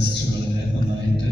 സിസ്റ്ററുകളെ നന്നായിട്ട്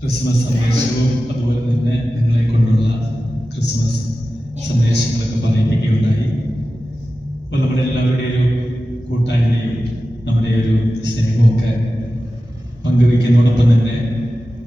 ക്രിസ്മസ് സന്ദേശവും അതുപോലെ തന്നെ നിങ്ങളെ കൊണ്ടുള്ള ക്രിസ്മസ് സന്ദേശങ്ങളൊക്കെ പറയിപ്പിക്കുകയുണ്ടായി. അപ്പോൾ നമ്മുടെ എല്ലാവരുടെ ഒരു കൂട്ടായ്മയും നമ്മുടെ ഒരു സ്നേഹമൊക്കെ പങ്കുവെക്കുന്നതോടൊപ്പം തന്നെ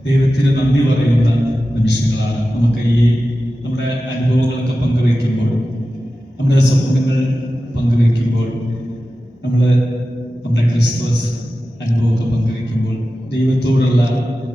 ദൈവത്തിന് നന്ദി പറയുന്ന നിമിഷങ്ങളാണ് നമുക്ക് ഈ നമ്മുടെ അനുഭവങ്ങളൊക്കെ പങ്കുവെക്കുമ്പോൾ നമ്മുടെ സ്വപ്നങ്ങൾ പങ്കുവെക്കുമ്പോൾ നമ്മൾ നമ്മുടെ ക്രിസ്തുമസ് അനുഭവമൊക്കെ പങ്കുവയ്ക്കുമ്പോൾ ദൈവത്തോടുള്ള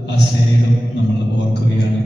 ആ സ്നേഹം നമ്മൾ ഓർക്കുകയാണ്.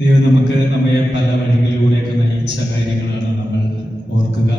ദൈവം നമുക്ക് നമ്മെ പല വഴികളിലൂടെയൊക്കെ നയിച്ച കാര്യങ്ങളാണ് നമ്മൾ ഓർക്കുക.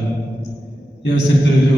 ഈ അവസരത്തിൽ ഒരു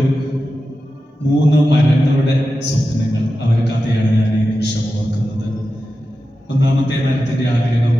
മൂന്ന് മരങ്ങളുടെ സ്വപ്നങ്ങൾ അവരെ കഥയാണ് ഞാൻ ഈ നിമിഷം ഓർക്കുന്നത്. ഒന്നാമത്തെ മരത്തിന്റെ ആഗ്രഹം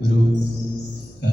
ഒരു ആ,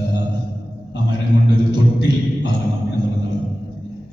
മരം കൊണ്ട് ഒരു തൊട്ടിൽ ആകണം എന്നുള്ളതാണ്.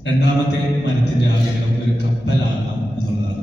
രണ്ടാമത്തെ മരത്തിന്റെ ആഗ്രഹം ഒരു കപ്പലാകണം എന്നുള്ളതാണ്.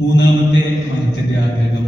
മൂന്നാമത്തെ മരത്തിന്റെ ആഗ്രഹം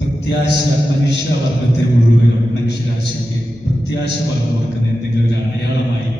പ്രത്യാശ മനുഷ്യവർഗത്തെ മുഴുവനും മനുഷ്യരാശിക്ക് പ്രത്യാശ പകർന്നു കൊടുക്കുന്ന എന്തെങ്കിലും ഒരു അടയാളമായി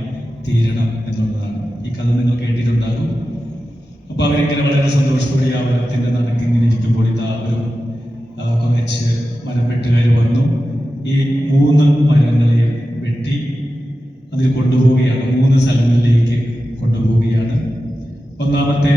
തീരണം എന്നുള്ളതാണ്. ഈ കഥ നിങ്ങൾ കേട്ടിട്ടുണ്ടാകും. അപ്പൊ അവരിങ്ങനെ വളരെ സന്തോഷത്തോടെ ആ വനത്തിന്റെ നടക്ക് ഇങ്ങനെ ഇരിക്കുമ്പോൾ ഇതാ ഒരു കുറച്ച് മരപ്പെട്ടുകാർ വന്നു. ഈ മൂന്ന് മരങ്ങളെയും വെട്ടി അതിൽ കൊണ്ടുപോവുകയാണ്. മൂന്ന് സ്ഥലങ്ങളിലേക്ക് കൊണ്ടുപോവുകയാണ്. ഒന്നാമത്തെ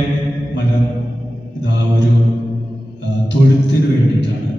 തൊഴുത്തിന് വേണ്ടിയിട്ടാണ്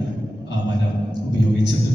ആ മരം ഉപയോഗിച്ചത്.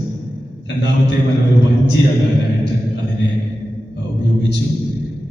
രണ്ടാമത്തെ മരം ഒരു വഞ്ചിയാകാനായിട്ട് അതിനെ ഉപയോഗിച്ചു.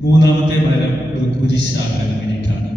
മൂന്നാമത്തെ മരം ഒരു കുരിശാകാൻ വേണ്ടിയിട്ടാണ്.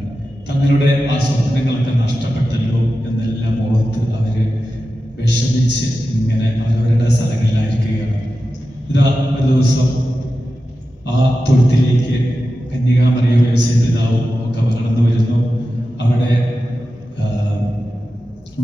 തങ്ങളുടെ ആ സ്വപ്നങ്ങളൊക്കെ നഷ്ടപ്പെട്ടല്ലോ എന്നെല്ലാം ഓർത്ത് അവർ വിഷമിച്ച് ഇങ്ങനെ അവരവരുടെ സ്ഥലങ്ങളിലായിരിക്കുകയാണ്. ഇതാ ഒരു ദിവസം ആ തൊഴുത്തിലേക്ക് കന്യകാമറിയും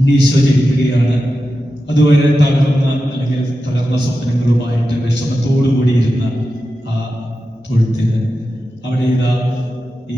ഉണ്ണീശോ ജനിക്കുകയാണ്. അതുവരെ തകർന്ന അല്ലെങ്കിൽ തകർന്ന സ്വപ്നങ്ങളുമായിട്ട് വിഷമത്തോടു കൂടിയിരുന്ന ആ തൊഴുത്തിന് അവിടെ ഇതാ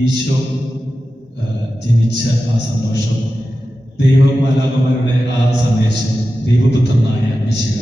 ഈശോ ജനിച്ച ആ സന്തോഷം. ദൈവമാലാകന്മാരുടെ ആ സന്ദേശം ദൈവപുത്രനായ മിശിക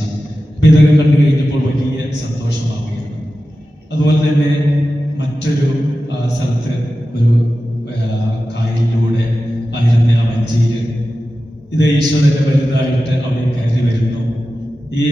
അപ്പൊ ഇതൊക്കെ കണ്ടു കഴിഞ്ഞപ്പോൾ വലിയ സന്തോഷമാവുകയാണ്. അതുപോലെ തന്നെ മറ്റൊരു സ്ഥലത്ത് ഒരു കായലിലൂടെ ആയിരുന്ന ആ വഞ്ചിയിൽ ഇത് ഈശ്വരന്റെ വലുതായിട്ട് അവിടെ കയറി വരുന്നു. ഈ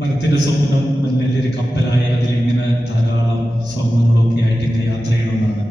മരത്തിന്റെ സ്വപ്നം വലിയൊരു കപ്പലായി അതിലിങ്ങനെ ധാരാളം സ്വപ്നങ്ങളൊക്കെ ആയിട്ട് ഇങ്ങനെ യാത്ര ചെയ്യണമെന്നാണ്.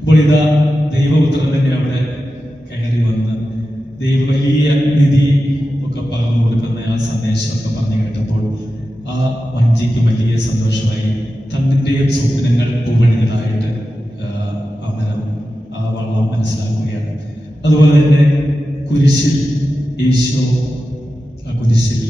അപ്പോൾ ഇതാ ദൈവപുത്രൻ തന്നെ അവിടെ കയറി വന്ന് ദൈവ വലിയ നിധി ഒക്കെ പകർന്നു കൊടുക്കുന്ന ആ സന്ദേശമൊക്കെ പറഞ്ഞു കേട്ടപ്പോൾ ആ വഞ്ചിക്ക് വലിയ സന്തോഷമായി. തന്നിന്റെയും സ്വപ്നങ്ങൾ പൂവണിഞ്ഞതായിട്ട് അവനും ആ വള്ളം മനസ്സിലാക്കുകയാണ്. അതുപോലെ തന്നെ കുരിശിൽ ഈശോ ആ കുരിശിൽ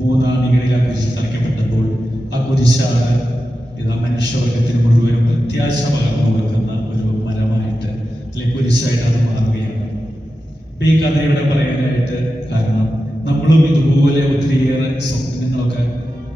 മൂന്നാണികളിൽ ആ കുരിശിൽ തറയ്ക്കപ്പെട്ടപ്പോൾ ആ കുരിശാണ് ഇതാ മനുഷ്യവർഗത്തിന് മുഴുവനും പ്രത്യാശ പകർന്നു കൊടുക്കുന്ന ഒരു മരമായിട്ട് അല്ലെങ്കിൽ കുരിശായിട്ട് അത് മാറുകയാണ്. ഈ കഥയുടെ പറയാനായിട്ട് കാരണം നമ്മളും ഇതുപോലെ ഒത്തിരിയേറെ സ്വപ്നങ്ങളൊക്കെ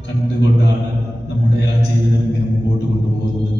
കണ്ടുകൊണ്ടാണ് നമ്മുടെ ആ ജീവിതം ഇങ്ങനെ മുമ്പോട്ട് കൊണ്ടുപോകുന്നത്.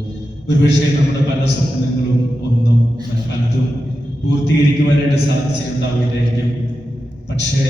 ഒരുപക്ഷെ നമ്മുടെ പല സ്വപ്നങ്ങളും ഒന്നും പലതും പൂർത്തീകരിക്കുവാനായിട്ട് സാധിച്ചിട്ടുണ്ടാവില്ലായിരിക്കും. പക്ഷേ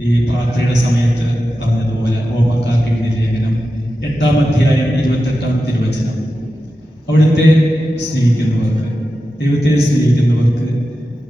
ഈ പ്രാർത്ഥനയുടെ സമയത്ത് പറഞ്ഞതുപോലെ ഓമക്കാർക്ക് എഴുതിയ ലേഖനം എട്ടാം അധ്യായം ഇരുപത്തെട്ടാം തിരുവചനം. അവിടുത്തെ സ്നേഹിക്കുന്നവർക്ക് ദൈവത്തെ സ്നേഹിക്കുന്നവർക്ക്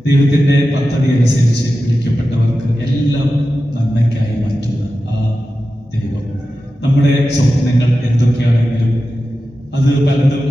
ദൈവത്തിന്റെ പദ്ധതി അനുസരിച്ച് വിളിക്കപ്പെട്ടവർക്ക് എല്ലാം നന്മയ്ക്കായി മാറ്റുന്ന ആ ദൈവം. നമ്മുടെ സ്വപ്നങ്ങൾ എന്തൊക്കെയാണെങ്കിലും അത് പലതും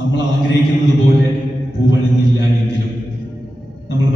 നമ്മൾ ആഗ്രഹിക്കുന്നത് പോലെ പൂവണിഞ്ഞില്ല എങ്കിലും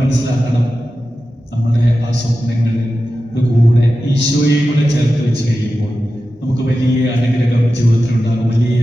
മനസ്സിലാക്കണം നമ്മുടെ ആ സ്വപ്നങ്ങൾ കൂടെ ഈശോയെ കൂടെ ചേർത്ത് വെച്ച് കഴിയുമ്പോൾ നമുക്ക് വലിയ അനുഗ്രഹം ജീവിതത്തിലുണ്ടാകും. വലിയ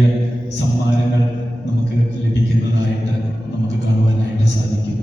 സമ്മാനങ്ങൾ നമുക്ക് ലഭിക്കുന്നതായിട്ട് നമുക്ക് കാണുവാനായിട്ട് സാധിക്കും.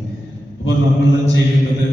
അപ്പോൾ നമ്മൾ ചെയ്യേണ്ടത്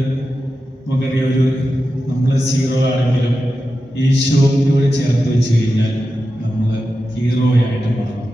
നമുക്കറിയാം ഒരു നമ്മൾ സീറോ ആണെങ്കിലും ഈശോയോട് ചേർത്ത് വെച്ച് കഴിഞ്ഞാൽ നമ്മൾ ഹീറോയായിട്ട് മാറും.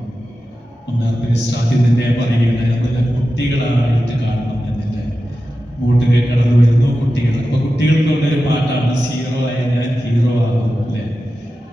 നമ്മുടെ ആദ്യം തന്നെ പറയുകയുണ്ടായി നമ്മളെല്ലാം കുട്ടികളായിട്ട് എന്നില്ല ബോട്ടിൽ കടന്നു വരുന്നു. കുട്ടികൾ. അപ്പൊ അവിടെ ഒരു പാട്ടാണ് സീറോ ആയ ഞാൻ ഹീറോ ആകുന്നു അല്ലെ?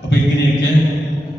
അപ്പൊ ഇങ്ങനെയൊക്കെ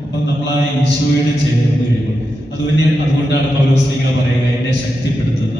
അപ്പൊ നമ്മൾ ആ ഈശോയുടെ ചേർന്ന് കഴിയുമ്പോൾ അതുപോലെ അതുകൊണ്ടാണ് പൗലോസ്ലികൾ പറയുക എന്നെ ശക്തിപ്പെടുത്തുന്ന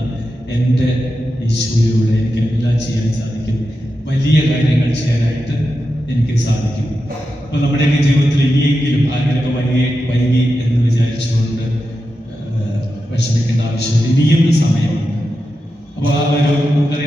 എന്റെ ഈശോയിലൂടെ എനിക്ക് എല്ലാം ചെയ്യാൻ സാധിക്കും. വലിയ കാര്യങ്ങൾ ചെയ്യാനായിട്ട് എനിക്ക് സാധിക്കും. അപ്പൊ നമ്മുടെ ജീവിതത്തിൽ ഇനിയെങ്കിലും ആരെങ്കിലും വൈകി വൈകി എന്ന് വിചാരിച്ചുകൊണ്ട് വിഷമിക്കേണ്ട ആവശ്യമില്ല. ഇനിയും സമയമുണ്ട്. അപ്പോൾ ആ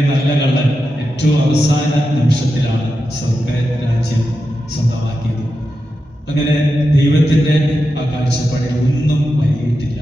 നല്ല കള്ളൻ. ഏറ്റവും അവസാന നിമിഷത്തിലാണ് സ്വർഗ രാജ്യം സ്വന്തമാക്കിയത്. അങ്ങനെ ദൈവത്തിന്റെ ആ കാഴ്ചപ്പാടിൽ ഒന്നും വൈകിട്ടില്ല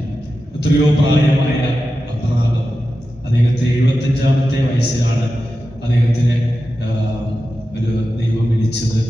എത്രയോ പ്രായമായ അബ്രാഹം അദ്ദേഹത്തെ എഴുപത്തഞ്ചാമത്തെ വയസ്സിലാണ് അദ്ദേഹത്തിന് ഒരു ദൈവം വിളിച്ചത്.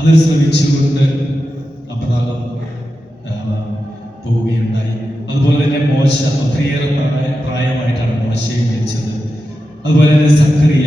അതിൽ ശ്രമിച്ചുകൊണ്ട് അബ്രാഹം പോവുകയുണ്ടായി. അതുപോലെ തന്നെ മോശ ഒത്തിരിയേറെ പ്രായ പ്രായമായിട്ടാണ് മോശയെ വിളിച്ചത്. അതുപോലെ തന്നെ സക്രിയ.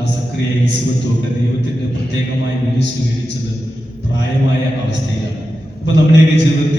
ആ സക്രിയ ഈശ്വരത്വം ഒക്കെ ദൈവത്തിന്റെ പ്രത്യേകമായി വിളി സ്വീകരിച്ചത് പ്രായമായ അവസ്ഥയിലാണ്. അപ്പൊ നമ്മുടെയൊക്കെ ജീവിതത്തിൽ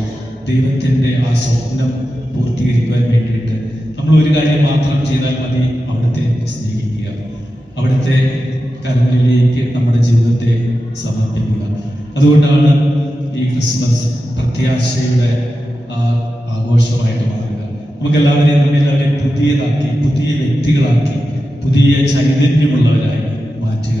പുതിയതാക്കി പുതിയ വ്യക്തികളാക്കി പുതിയ ചൈതന്യമുള്ളവരായി മാറ്റുക.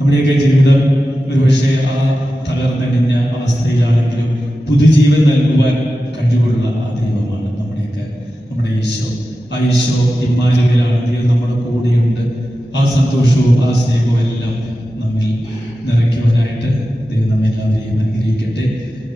നമ്മുടെയൊക്കെ ജീവിതം ഒരുപക്ഷെ ആ തകർന്നടിഞ്ഞ അവസ്ഥയിലാണെങ്കിലും പുതുജീവൻ നൽകുവാൻ കഴിവുള്ള ആ ദൈവമാണ് നമ്മുടെയൊക്കെ നമ്മുടെ ഈശോ. ആ ഈശോ ഇമ്മാനുവിലാണ് ദൈവം നമ്മുടെ കൂടെയുണ്ട്. ആ സന്തോഷവും ആ സ്നേഹവും എല്ലാം നമ്മിൽ നിറയ്ക്കുവാനായിട്ട് ദൈവം നമ്മെല്ലാവരെയും അനുഗ്രഹിക്കട്ടെ.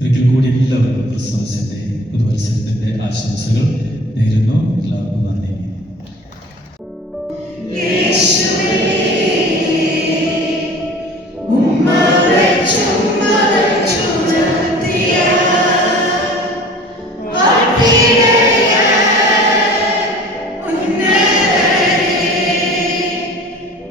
ഒരിക്കൽ കൂടി എല്ലാവർക്കും ക്രിസ്മസിന്റെ പുതുവത്സരത്തിന്റെ ആശംസകൾ നേരുന്നു. എല്ലാവർക്കും നന്ദി.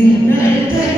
നിങ്ങൾ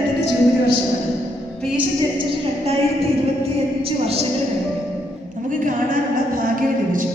ജനനത്തിന്റെ ജൂബിലി വർഷമാണ്. അപ്പൊ യേശു ജനിച്ചിട്ട് രണ്ടായിരത്തി ഇരുപത്തി അഞ്ച് വർഷങ്ങൾ കഴിഞ്ഞു. നമുക്ക് കാണാനുള്ള ഭാഗ്യം ലഭിച്ചു.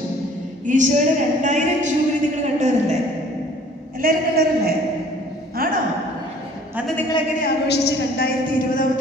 ഈശോയുടെ രണ്ടായിരം ജൂബിലി നിങ്ങൾ കണ്ടവരല്ലേ? എല്ലാവരും കണ്ടവരല്ലേ? ആണോ? അന്ന് നിങ്ങൾ എങ്ങനെ ആഘോഷിച്ച് രണ്ടായിരത്തി ഇരുപതാമത്തെ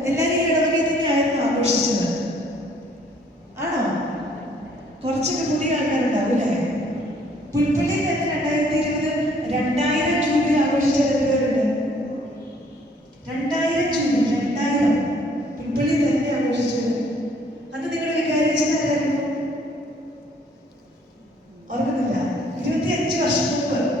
这个电，这个是功的。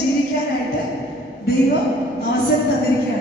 ജീവിക്കാനായിട്ട് ദൈവം അവസരം തന്നിരിക്കുകയാണ്.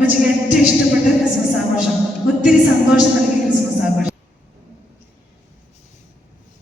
അമ്മച്ചിക്ക് ഏറ്റവും ഇഷ്ടപ്പെട്ട ക്രിസ്മസ് ആഘോഷം. ഒത്തിരി സന്തോഷം നൽകി ക്രിസ്മസ് ആഘോഷം.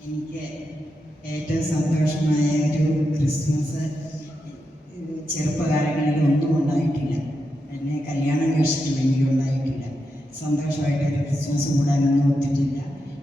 എനിക്ക് ഏറ്റവും സന്തോഷമായ ഒരു ക്രിസ്മസ് ചെറുപ്പകാലങ്ങളിൽ ഒന്നും ഉണ്ടായിട്ടില്ല. എന്നെ കല്യാണം കഴിച്ചിട്ടുണ്ടെങ്കിലും ഉണ്ടായിട്ടില്ല സന്തോഷമായിട്ട് ക്രിസ്മസ് കൂടാനൊന്നും ഒത്തിട്ടില്ല.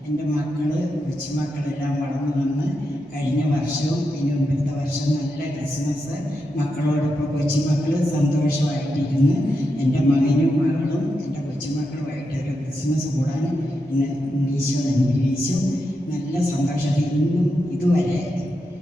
എന്റെ മക്കൾ കൊച്ചുമക്കളെല്ലാം വളർന്നു വന്ന് കഴിഞ്ഞ വർഷവും പിന്നെ ഒമ്പത്തെ വർഷം നല്ല ക്രിസ്മസ്. മക്കളോടൊപ്പം കൊച്ചുമക്കൾ സന്തോഷമായിട്ടിരുന്ന് എന്റെ മകനും മകളും എന്റെ കൊച്ചുമക്കളുമായിട്ട് ഒരു ക്രിസ്മസ് കൂടാൻ ഇന്ന് ഈശോ അനുഗ്രഹിച്ചു. നല്ല സന്തോഷത്തിൽ ഇന്നും ഇതുവരെ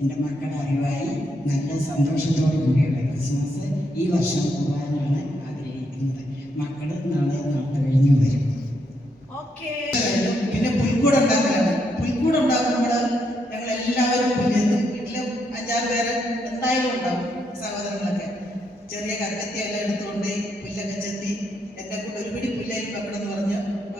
എന്റെ മക്കളുടെ അറിവായി നല്ല സന്തോഷത്തോടു കൂടിയുള്ള ക്രിസ്മസ് ഈ വർഷം കൂടാനാണ് ആഗ്രഹിക്കുന്നത്. മക്കൾ നാളെ നാട്ടിൽ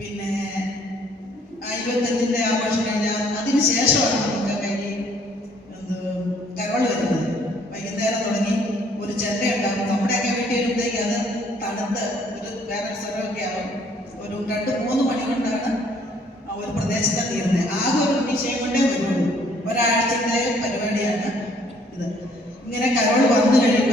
പിന്നെ ഇരുപത്തഞ്ചിന്റെ ആഘോഷം കഴിഞ്ഞാൽ അതിന് ശേഷമാണ്.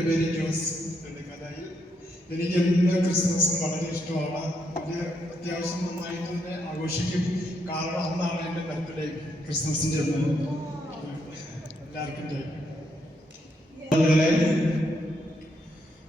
എന്റെ പേര് ജോസ് എന്റെ കലയിൽ എനിക്ക് എല്ലാ ക്രിസ്മസും വളരെ ഇഷ്ടമാണ്. അത് അത്യാവശ്യം നന്നായിട്ട് തന്നെ ആഘോഷിക്കും. കാരണം അന്നാണ് എന്റെ ബർത്ത്ഡേ ക്രിസ്മസിന്റെ ഒന്ന് എല്ലാവർക്കും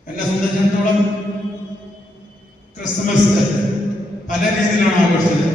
എന്നെ സംബന്ധിച്ചിടത്തോളം ക്രിസ്മസ് പല രീതിയിലാണ് ആഘോഷിച്ചത്.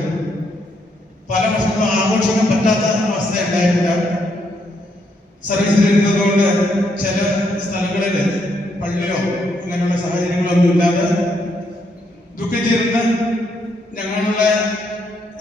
പല വർഷങ്ങളും ആഘോഷിക്കാൻ പറ്റാത്ത അവസ്ഥ ഉണ്ടായിട്ടില്ല. സർവീസിലിരുന്നത് കൊണ്ട് ചില സ്ഥലങ്ങളിൽ പള്ളിയോ അങ്ങനെയുള്ള സാഹചര്യങ്ങളൊന്നും ഇല്ലാതെ ദുഃഖിച്ചിരുന്ന് ഞങ്ങളുടെ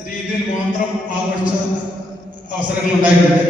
രീതിയിൽ മാത്രം ആഘോഷിച്ച അവസരങ്ങൾ ഉണ്ടായിട്ടുണ്ട്.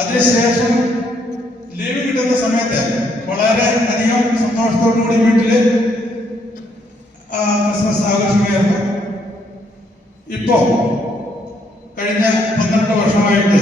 അതിനുശേഷം ലീവ് കിട്ടുന്ന സമയത്ത് വളരെ അധികം സന്തോഷത്തോടു കൂടി വീട്ടിൽ ക്രിസ്മസ് ആഘോഷിക്കുകയായിരുന്നു. ഇപ്പോ കഴിഞ്ഞ പന്ത്രണ്ട് വർഷമായിട്ട്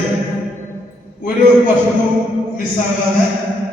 फ़ोटो मिस आ है।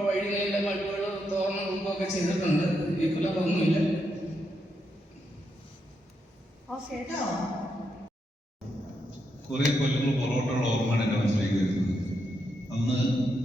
വഴിനീള മഴുകളും തോരണം മുമ്പൊക്കെ ചെയ്തിട്ടുണ്ട് കൊല്ലം അതൊന്നുമില്ല കുറേ കൊല്ലങ്ങൾ പുറകോട്ടുള്ള ഓർമ്മയാണ് എന്റെ മനസ്സിലേക്ക് വരുന്നത് അന്ന്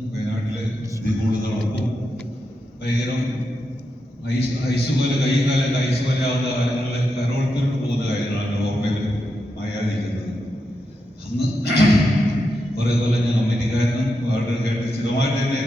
വയനാട്ടിലെ സ്ഥിതി സ്ഥിതികൂടുതലൊപ്പം ഭയങ്കരം ഐസ് ഐസ് പോലെ കൈ ഐസ് പോലെ ആവുന്ന കാലങ്ങളിൽ കരോൾപ്പിലോട്ട് പോകുന്ന കാര്യങ്ങളാണ് എന്റെ ഓർമ്മയിൽ ആയാതിരിക്കുന്നത് അന്ന് കുറേ കൊല്ലം ഞാൻ കമ്മിറ്റിക്കാരനും അവരുടെ കേട്ട് സ്ഥിരമായിട്ട് തന്നെ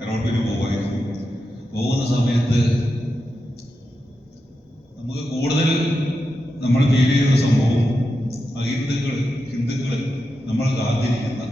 കരോൾപ്പിന് പോകുമായിരുന്നു പോകുന്ന സമയത്ത് നമുക്ക് കൂടുതൽ നമ്മൾ ഫീൽ ചെയ്യുന്ന സംഭവം അഹിന്ദുക്കൾ ഹിന്ദുക്കൾ നമ്മൾ കാത്തിരിക്കുന്ന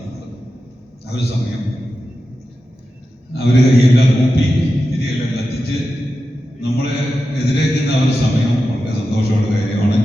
ആ ഒരു സമയം കൈയെല്ലാം കൂപ്പി തിരിയെല്ലാം കത്തിച്ച് നമ്മളെ എതിരേക്കുന്ന ആ ഒരു സമയം വളരെ സന്തോഷമുള്ള കാര്യമാണ്.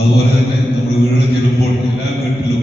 അതുപോലെ തന്നെ നമ്മൾ വീടുകളിൽ ചെല്ലുമ്പോൾ എല്ലാ വീട്ടിലും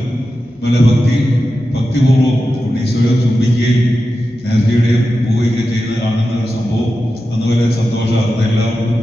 നല്ല ഭക്തി ഭക്തിപൂർവം ഉണ്ണീശ്വരം ചുംബിക്കുകയും നേർച്ചയുടെയും പോവുകയൊക്കെ ചെയ്യുന്നത് കാണുന്ന ഒരു സംഭവം. അതുപോലെ വളരെ സന്തോഷമായിരുന്നു എല്ലാവർക്കും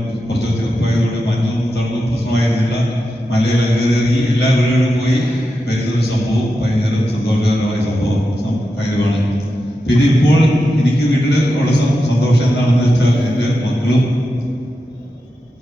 എന്താണെന്ന് വെച്ചാൽ എന്റെ മക്കളും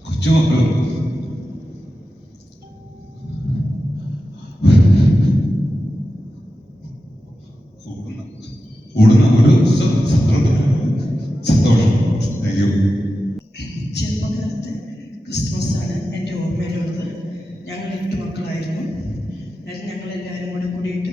കൊച്ചുമക്കളും ഒരു സ- സന്തോഷം സന്തോഷം. താങ്ക് യു ചെറുപ്പകാലത്ത് ക്രിസ്മസാണ് എന്റെ ഓർമ്മയിലുള്ളത്. ഞങ്ങൾ എട്ട് മക്കളായിരുന്നു. കൂടിയിട്ട്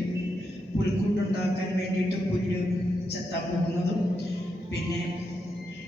പുൽക്കൂട്ടുണ്ടാക്കാൻ വേണ്ടിയിട്ട് പുല്ല് ചെത്താൻ പോകുന്നതും പിന്നെ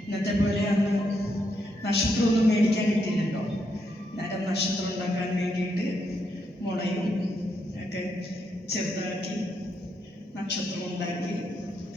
ഇന്നത്തെ പോലെ അന്ന് നക്ഷത്രമൊന്നും മേടിക്കാൻ കിട്ടില്ലല്ലോ നേരം നക്ഷത്രം ഉണ്ടാക്കാൻ വേണ്ടിയിട്ട് മുളയും ഒക്കെ ചെറുതാക്കി നക്ഷത്രം ഉണ്ടാക്കി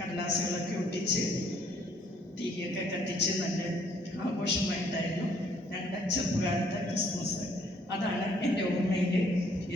കടലാസുകളൊക്കെ ഒട്ടിച്ച് തിരിയൊക്കെ കത്തിച്ച് നല്ല ആഘോഷമായിട്ടായിരുന്നു ഞങ്ങളുടെ ചെറുപ്പകാലത്തെ ക്രിസ്മസ്. അതാണ് എന്റെ ഓർമ്മയിൽ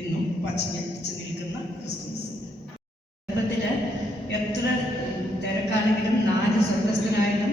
ഇന്നും പച്ചയടിച്ച് നിൽക്കുന്ന ക്രിസ്മസ്. കുടുംബത്തിൽ എത്ര തിരക്കാണെങ്കിലും നാല് സ്വർഗസ്ഥനായാലും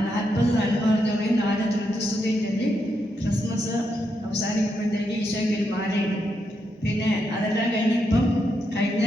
നാൽപ്പത് നന്മറിഞ്ഞവയും നാല് തൃത്വസ്തുതിയും ചൊല്ലി ക്രിസ്മസ് അവസാനിക്കുമ്പോഴത്തേക്ക് ഈശോയ്ക്ക് ഒരു മാലയിടും. പിന്നെ അതെല്ലാം കഴിഞ്ഞ് ഇപ്പം കഴിഞ്ഞ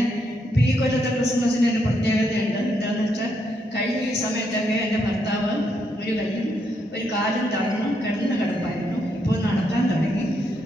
ഇപ്പം ഈ കൊല്ലത്തെ ക്രിസ്മസിന് ഒരു പ്രത്യേകതയുണ്ട്. എന്താണെന്ന് വെച്ചാൽ കഴിഞ്ഞ ഈ സമയത്തൊക്കെ എന്റെ ഭർത്താവ് ഒരു കയ്യും ഒരു കാലും തളർന്നു കിടന്ന കിടപ്പായിരുന്നു. ഇപ്പോൾ നടക്കാൻ തുടങ്ങി.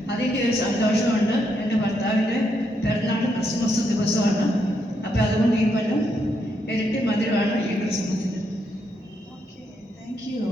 അതിന്റെ ഒരു സന്തോഷമുണ്ട്. എന്റെ ഭർത്താവിന്റെ പിറന്നാൾ ക്രിസ്മസ് ദിവസമാണ്. അപ്പോൾ അതുകൊണ്ട് ഈ കൊല്ലം ഇരട്ടി മധുരമാണ് ഈ ക്രിസ്മസിന്. താങ്ക് യു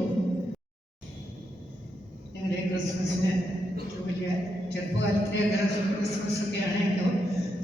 ഞങ്ങളുടെ ക്രിസ്മസിന് വലിയ ചെറുപ്പകാലത്തിലെ ക്രിസ്മസ് ഒക്കെയാണ് ഏറ്റവും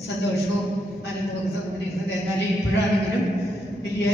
സന്തോഷവും ആനന്ദവും തന്നിരുന്നത് എന്നാലും ഇപ്പോഴാണെങ്കിലും വലിയ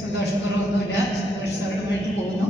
സന്തോഷക്കുറവൊന്നുമില്ല. സന്തോഷകരമായിട്ട് പോകുന്നു.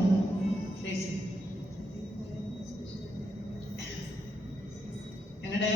ഞങ്ങളുടെ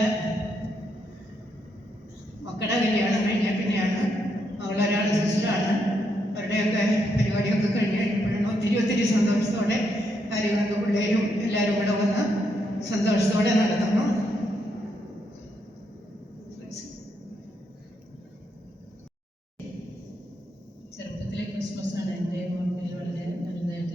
മക്കളുടെ കല്യാണം കഴിഞ്ഞ പിന്നെയാണ് മകളൊരാൾ സിസ്റ്ററാണ് അവരുടെയൊക്കെ പരിപാടിയൊക്കെ കഴിഞ്ഞ് ഇപ്പോഴും ഒത്തിരി ഒത്തിരി സന്തോഷത്തോടെ കാര്യങ്ങൾക്ക് പിള്ളേരും എല്ലാവരും കൂടെ വന്ന് സന്തോഷത്തോടെ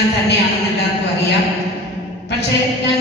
ഞാൻ തന്നെയാണെന്ന് എല്ലാവർക്കും അറിയാം. പക്ഷേ ഞാൻ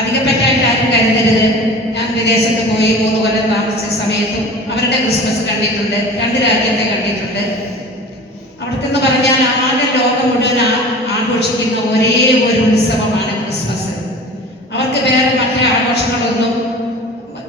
അധികപ്പറ്റായിട്ട് ആരും കരുതരുത്. ഞാൻ വിദേശത്ത് പോയി മൂന്ന് കൊല്ലം താമസിച്ച സമയത്തും അവരുടെ ക്രിസ്മസ് കണ്ടിട്ടുണ്ട്. രണ്ട് രാജ്യത്തെ കണ്ടിട്ടുണ്ട്. അവിടുത്തെ എന്ന് പറഞ്ഞാൽ ആകെ ലോകം മുഴുവൻ ആഘോഷിക്കുന്ന ഒരേ ഒരു ഉത്സവമാണ് ക്രിസ്മസ്. അവർക്ക് വേറെ മറ്റേ ആഘോഷങ്ങളൊന്നും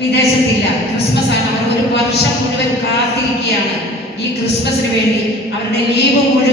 വിദേശത്തില്ല. ക്രിസ്മസ് ആണ് അവർ ഒരു വർഷം മുഴുവൻ കാത്തിരിക്കുകയാണ്. ഈ ക്രിസ്മസിന് വേണ്ടി അവരുടെ ലീവ് മുഴുവൻ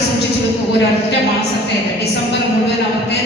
സൂക്ഷിച്ചിരുന്നു. ഒരൊറ്റ മാസത്തെ ഡിസംബർ മുഴുവൻ അവർക്ക്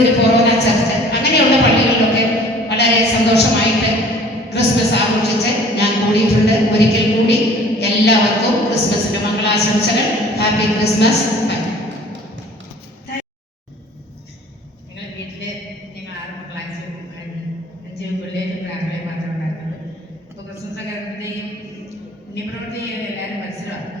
നിപ്രവൃത്തി നിപ്രവൃത്തിയെ എല്ലാവരും മനസ്സിലാക്കും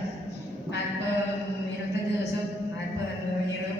നാൽപ്പത് ഇരുപത്തഞ്ച് ദിവസം നാൽപ്പത് അനുഭവങ്ങളും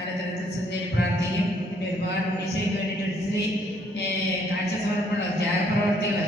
അനന്തരത്തിൽ സ്ഥിതി പ്രാർത്ഥിക്കും. പിന്നെ ഒരുപാട് ഉണ്ണീശയ്ക്ക് വേണ്ടിയിട്ട് ഒത്തിരി കാഴ്ച സമർപ്പണം ത്യാഗപ്രവർത്തികൾ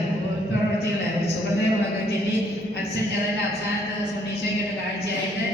പ്രവർത്തികൾ സുഹൃത്തുക്കളൊക്കെ ചൊല്ലി അനുസരിച്ച് അതിന്റെ അവസാനത്തെ ദിവസം ഉണ്ണീശയ്ക്ക് ഒരു കാഴ്ചയായിട്ട്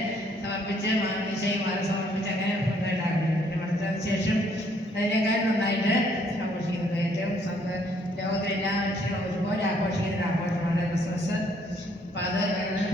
സമർപ്പിച്ച് ഈശോയ്ക്ക് മാറി സമർപ്പിച്ച് അങ്ങനെ ഉണ്ടാകും പിന്നെ വളർത്തതിന് ശേഷം അതിനേക്കാൾ നന്നായിട്ട് ആഘോഷിക്കുന്നുണ്ട്. ഏറ്റവും ലോകത്തിലെല്ലാ മനുഷ്യരും ഒരുപോലെ ആഘോഷിക്കുന്ന ഒരു ആഘോഷമാണ് ക്രിസ്മസ്. അപ്പോൾ അത്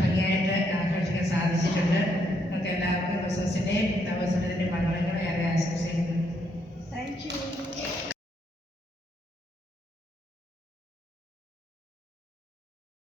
ഭംഗിയായിട്ട് ആഘോഷിക്കാൻ സാധിച്ചിട്ടുണ്ട്. നിങ്ങൾക്ക് എല്ലാവർക്കും ക്രിസ്മസിന്റെയും നവസരത്തിന്റെയും മംഗളങ്ങളെ ഏറെ ആശംസിക്കുന്നു താങ്ക് യു